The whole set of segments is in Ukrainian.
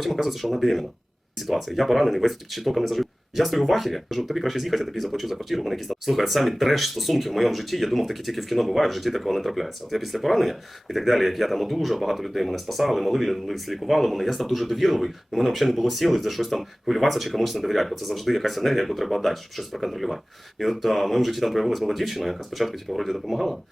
Потім оказується, що вона беременна. Ситуація. Я поранений, весь щиток не зажив. Я стою в ахері, кажу, тобі краще з'їхати, я тобі заплачу за квартиру. У мене якісь слухай, самі треш стосунки в моєму житті. Я думав, такі тільки в кіно буває, в житті такого не трапляється. От я після поранення і так далі, як я там одужав, багато людей мене спасали, молили, лікували мене. Я став дуже довірливий. І мене взагалі не було сили за щось там хвилюватися чи комусь не довіряти, бо це завжди якась енергія, яку треба дати, щоб щось проконтролювати. І от а, в моєму житті там появилась була дівчина, яка спочатку типу, вроді допомагала,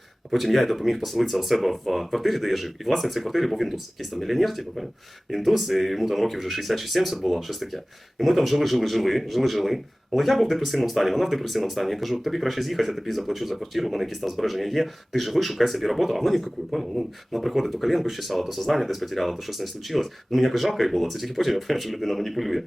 а потім я їй допоміг поселитися у себе в квартирі, де я жив. І власне в цій квартирі був індус, якийсь там мільйонер, типу, індус, і йому там років вже 60 чи 70 було, щось таке. І ми там жили, жили, жили, жили, жили. Але я був в депресивному стані, вона в депресивному стані. Я кажу, тобі краще з'їхати, я тобі заплачу за квартиру, у мене якісь там збереження є. Ти живи, шукай собі роботу, а вона ні в яку, поняв? Ну, вона приходить, то коленку щесала, то сознання десь потеряла, то щось не случилось. Ну, мені якось жалко їй було, це тільки потім я поняв, що людина маніпулює.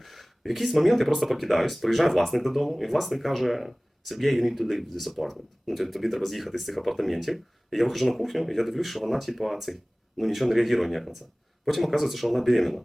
В якийсь момент я просто прокидаюсь, приїжджає власник додому, і власник каже: Сергій, you need to leave this apartment. Ну, тобі- треба з'їхати з цих апартаментів. І я виходжу на кухню, і я дивлюсь, що вона, типа, цей, ну нічого не реагує ніяк на це. Потім оказується, що вона беременна.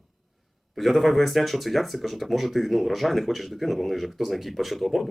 Я давай виясняти, що це як це. Кажу, так може ти ну, рожай, не хочеш дитину, бо в них же хто знає, який по счету аборт?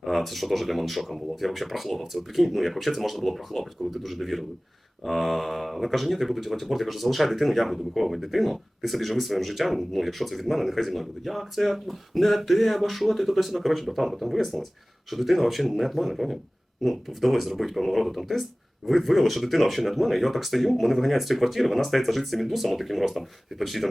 А, це що теж для мене шоком було. Я взагалі прохлопав це. Прикинь, ну як взагалі це можна було прохлопати, коли ти дуже довірливий. А, вона каже, ні, я буду робити аборт. Я кажу, залишай дитину, я буду виховувати дитину, ти собі живи своїм життям, ну якщо це від мене, нехай зі мною буде. Як це? Не тебе, що ти туди сюди? Коротше, братан, потім вияснилось, що дитина взагалі не від мене, поняв? Ну, вдалося зробити певного роду там тест. Ви виявили, що дитина взагалі не від мене. Я так стою, мене виганяють з цієї квартири, вона стається жити з цим індусом, таким ростом, почти там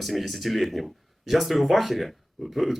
70-літнім. Я стою в ахері,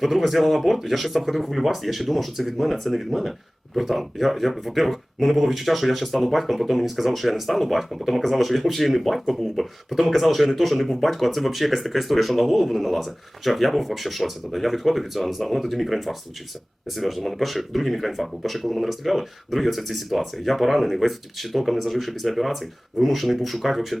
подруга зробила аборт, я щось там ходив хвилювався, я ще думав, що це від мене, а це не від мене. Братан, я, я во-первых, в мене було відчуття, що я ще стану батьком, потім мені сказали, що я не стану батьком, потім оказалося, що я взагалі не батько був би, потім оказалося, що я не то, що не був батько, а це взагалі якась така історія, що на голову не налазить. Чак, я був взагалі в шоці тоді. Я відходив від цього, не знав, у мене тоді мікроінфаркт случився. Я серйозно, у мене перший, другий мікроінфаркт був. Перший, коли мене розстріляли, другий оце в цій ситуації. Я поранений, весь ще толком не заживши після операції, вимушений був шукати, взагалі,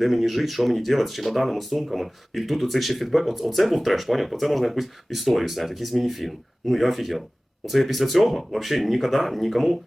де мені жити, що мені робити з чемоданами, сумками. І тут оцей ще фідбек, оце, оце був треш, поняв? Про це можна якусь історію зняти, якийсь мініфільм. Ну я офігел. Оце я після цього взагалі ніколи, нікому,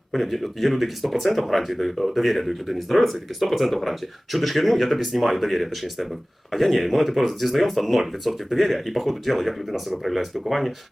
є, люди, які 100% гарантії е, довір'я дають людині здоров'я, це такі 100% гарантії. Чудиш херню, я тобі знімаю довір'я, точніше з тебе. А я ні, у мене тепер зі знайомства 0% довір'я, і по ходу діла, як людина себе проявляє в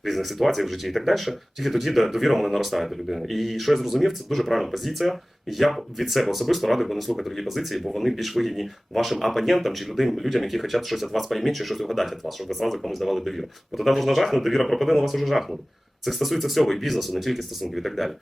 в різних ситуаціях в житті і так далі. Тільки тоді довіра мене наростає до людини. І що я зрозумів, це дуже правильна позиція. Я від себе особисто радив би не слухати другі позиції, бо вони більш вигідні вашим опонентам чи людям, людям, які хочуть щось від вас поймати, чи щось угадати від вас, щоб ви зразу комусь давали довіру. Бо тоді можна жахнути, довіра пропаде, на вас уже жахнули. Це стосується всього і бізнесу, не тільки стосунків і так далі.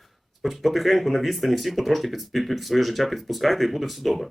Потихеньку на відстані всіх потрошки під, під, під своє життя підпускайте, і буде все добре.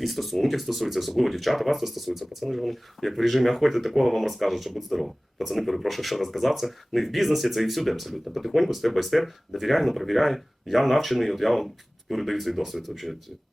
І стосунків стосується, особливо дівчата, вас це стосується. Пацани ж вони, як в режимі охоти, такого вам розкажуть, що будь здоровим. Пацани, перепрошую, що розказав це. Ну в бізнесі це і всюди абсолютно. Потихоньку, степ бай степ, довіряй, не провіряй. Я навчений, от я вам передаю цей досвід.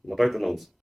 Мотайте на ус.